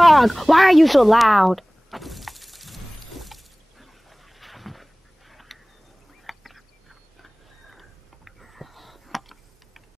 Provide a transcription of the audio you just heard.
Dog, why are you so loud?